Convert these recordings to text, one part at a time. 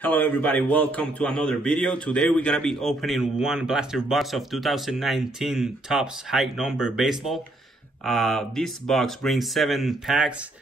Hello everybody, welcome to another video. Today we're gonna be opening one blaster box of 2019 Topps High Number Baseball. Uh, this box brings seven packs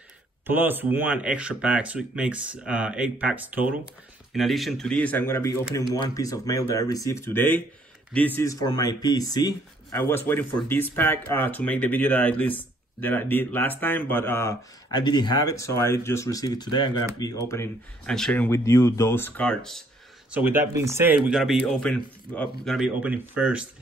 plus one extra pack, so it makes uh, eight packs total. In addition to this, I'm gonna be opening one piece of mail that I received today. This is for my PC. I was waiting for this pack uh, to make the video that I at least that I did last time, but uh, I didn't have it, so I just received it today. I'm gonna be opening and sharing with you those cards. So with that being said, we're gonna be open, uh, gonna be opening first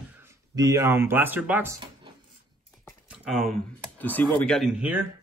the um, blaster box um, to see what we got in here.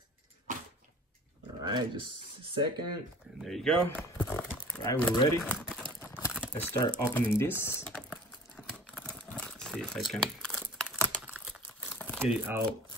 All right, just a second, and there you go. All right, we're ready. Let's start opening this. Let's see if I can get it out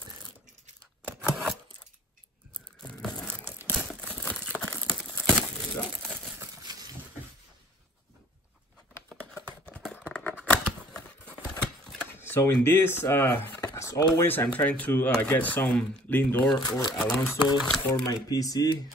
So in this, uh, as always, I'm trying to uh, get some Lindor or Alonso for my PC.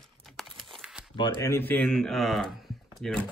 But anything, uh, you know,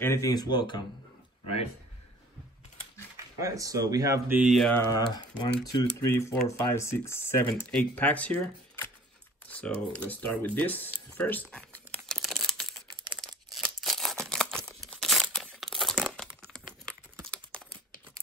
anything is welcome, right? All right, so we have the uh, one, two, three, four, five, six, seven, eight packs here. So let's start with this first.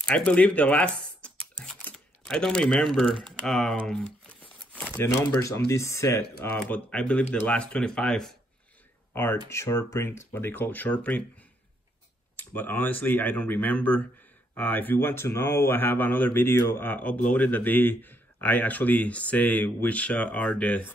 I believe the last, I don't remember um, the numbers on this set, uh, but I believe the last 25 are short print, what they call short print. But honestly, I don't remember. Uh, if you want to know, I have another video uh, uploaded that they, I actually say which uh, are the,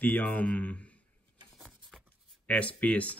the um, SPs.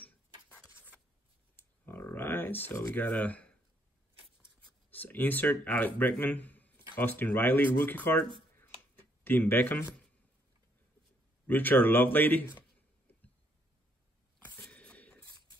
All right, so we got a so insert Alex Bregman, Austin Riley rookie card, Tim Beckham, Richard Lovelady,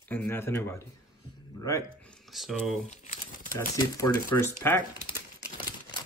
and Nathan Eovaldi. Right, so that's it for the first pack.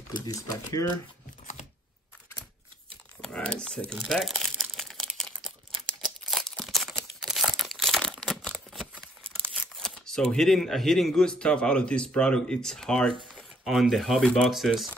Put this back here. All right, second pack. So hitting uh, hitting good stuff out of this product, it's hard on the hobby boxes.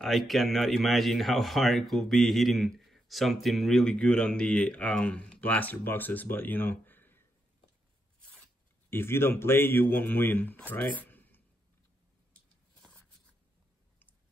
I cannot imagine how hard it could be hitting something really good on the um, blaster boxes, but you know, if you don't play, you won't win, right?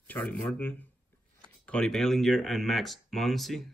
Charlie Morton, Cody Bellinger, and Max Muncy.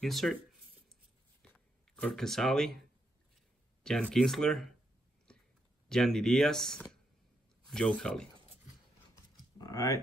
Insert. Curt Casali, Ian Kinsler, Yandy Diaz, Joe Kelly. All right.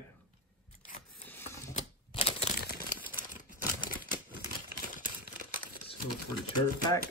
Let's go for the third pack.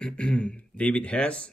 David Hess,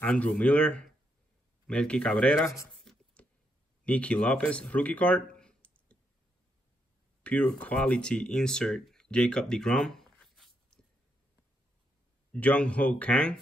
Andrew Miller, Melky Cabrera, Nicky Lopez, rookie card, pure quality insert, Jacob deGrom, Jung Ho Kang,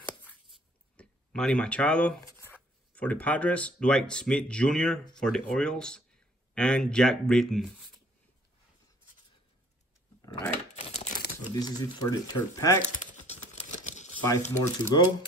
Manny Machado for the Padres, Dwight Smith Jr. for the Orioles, and Zack Britton. All right, so this is it for the third pack. Five more to go.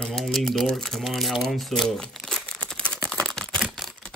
Come on, Lindor. Come on, Alonso.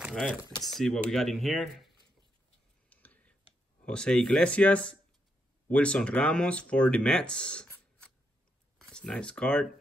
All right, let's see what we got in here. Jose Iglesias, Wilson Ramos for the Mets. It's a nice card.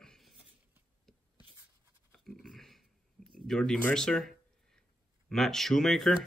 Jordy Mercer, Matt Shoemaker,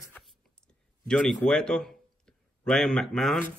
Johnny Cueto, Ryan McMahon,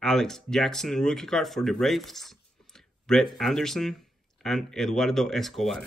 Alex Jackson rookie card for the Braves, Brett Anderson, and Eduardo Escobar.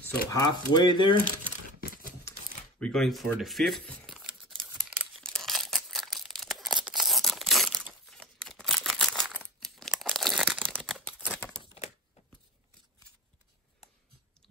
So halfway there, we're going for the fifth.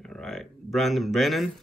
All right, Brandon Brennan,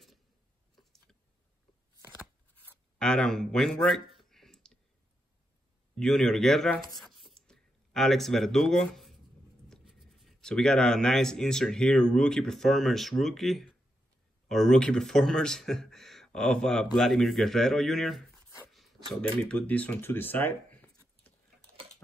Adam Wainwright, Junior Guerra, Alex Verdugo. So we got a nice insert here, rookie performers rookie, or rookie performers of uh, Vladimir Guerrero Jr. So let me put this one to the side.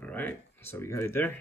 All right, so we got it there.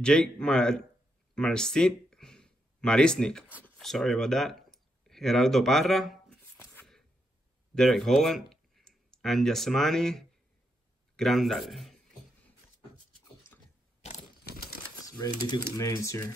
Jake Mar Marcin Marisnick, sorry about that. Gerardo Parra, Derek Holland, and Yasmani Grandal. It's very difficult names here.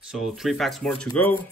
So three packs more to go.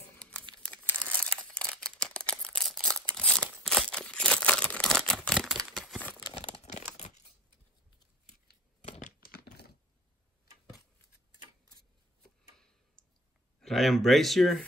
Ryan Brasier,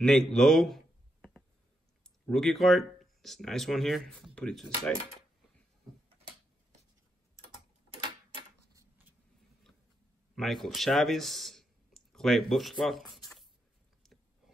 Nate Lowe, rookie card. It's a nice one here. Put it to the side. Michael Chavis, Clay Buchholz,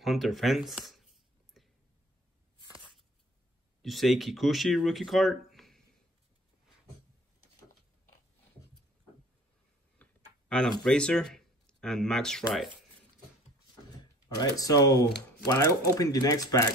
Hunter Pence, Yusei Kikuchi rookie card. Adam Frazier and Max Wright. All right, so while I open the next pack,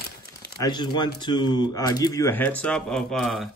I just want to uh, give you a heads up of uh,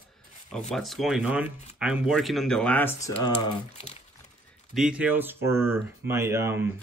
of what's going on. I'm working on the last uh, details for my um,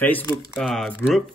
Facebook uh, group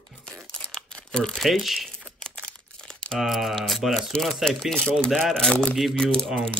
or page. Uh, but as soon as I finish all that, I will give you um,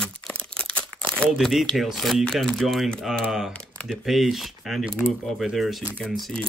all the details so you can join uh, the page and the group over there so you can see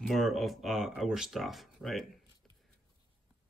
more of uh, our stuff, right?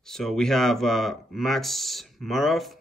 So we have uh, Max Moroff,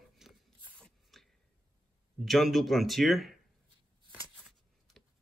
Jon Duplantier,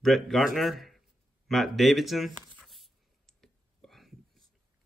Brett Gardner, Matt Davidson,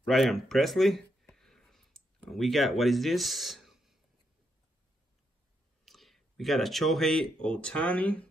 Ryan Pressly. We got, what is this? We got a Shohei Ohtani.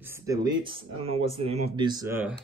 This is the leads. I don't know what's the name of this uh,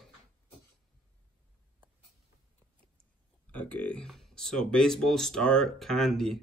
Okay, so baseball star candy.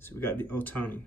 So we got the Ohtani.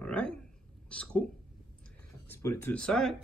All right, it's cool. Let's put it to the side.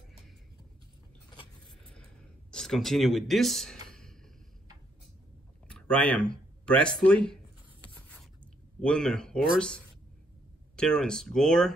Let's continue with this. Ryan Pressly, Wilmer Horse, Terrence Gore,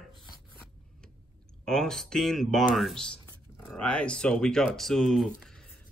Austin Barnes. All right, so we got to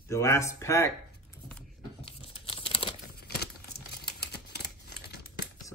the last pack.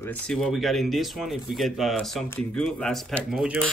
Let's see what we got in this one. If we get uh, something good, last pack mojo.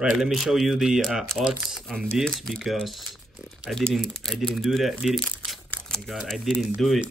Right, let me show you the uh, odds on this because I didn't I didn't do that. Did it? Oh my God, I didn't do it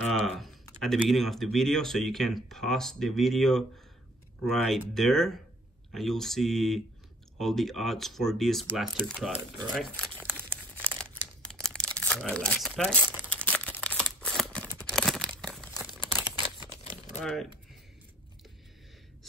uh, at the beginning of the video. So you can pause the video right there, and you'll see all the odds for this blaster product. All right. All right, last pack. All right.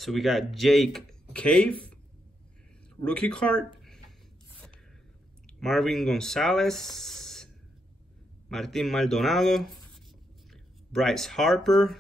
So we got Jake Cave, rookie card. Marwin Gonzalez, Martin Maldonado, Bryce Harper.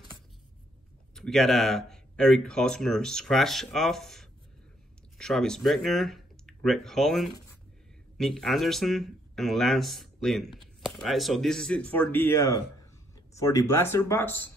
We got a Eric Hosmer scratch off, Travis Bregner, Greg Holland, Nick Anderson, and Lance Lynn All right, so this is it for the uh, for the blaster box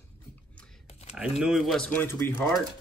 I knew it was going to be hard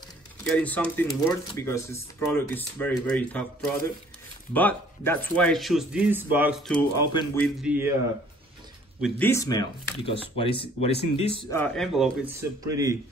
getting something worth because this product is very very tough product but that's why I choose this box to open with the uh, with this mail because what is what is in this uh, envelope it's uh, pretty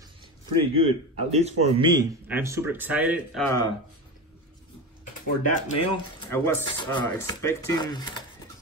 pretty good at least for me I'm super excited uh, for that mail I was uh, expecting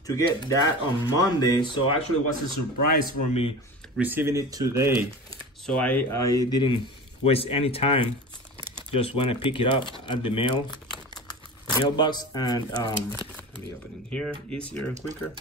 to get that on Monday. So actually it was a surprise for me receiving it today. So I, I didn't waste any time. Just when I pick it up at the mail mailbox and um, let me open it here easier and quicker.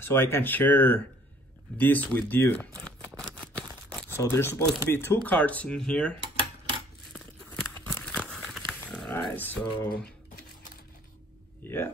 So I can share this with you. So there's supposed to be two cards in here. All right, so yeah,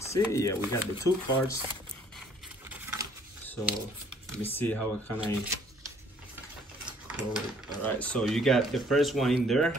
see yeah we got the two cards so let me see how can I all right so you got the first one in there.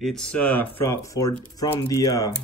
It's uh from for from the uh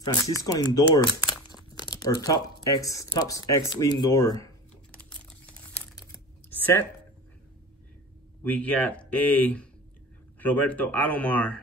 francisco Lindor or top x Topps x Lindor. Set. We got a roberto alomar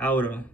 auto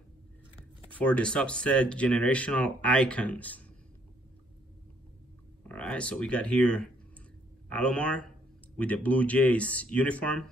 for the subset generational icons. All right so we got here alomar with the Blue Jays uniform.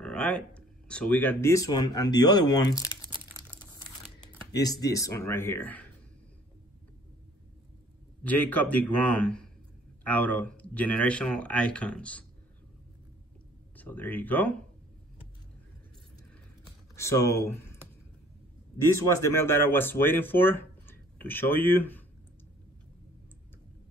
All right, so we got this one and the other one is this one right here. Jacob deGrom out of Generational Icons. So there you go. So this was the mail that I was waiting for to show you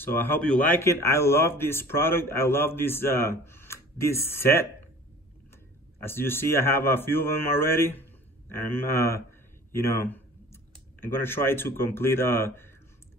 so I hope you like it. I love this product. I love this uh, this set. As you see, I have a few of them already. I'm, uh, you know, I'm gonna try to complete uh,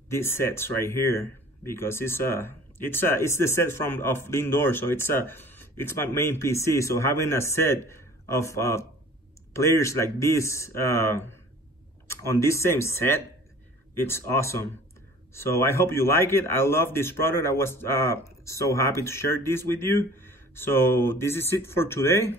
these sets right here because it's a, uh, it's a, uh, it's the set from of Lindor. So it's a, uh, it's my main PC. So having a set of uh, players like this uh, on this same set, it's awesome. So I hope you like it. I love this product. I was uh, so happy to share this with you. So this is it for today.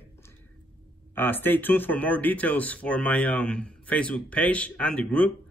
Uh, stay tuned for more details for my um, Facebook page and the group.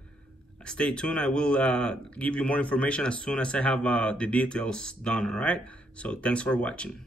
Stay tuned. I will uh, give you more information as soon as I have uh, the details done. All right. So thanks for watching.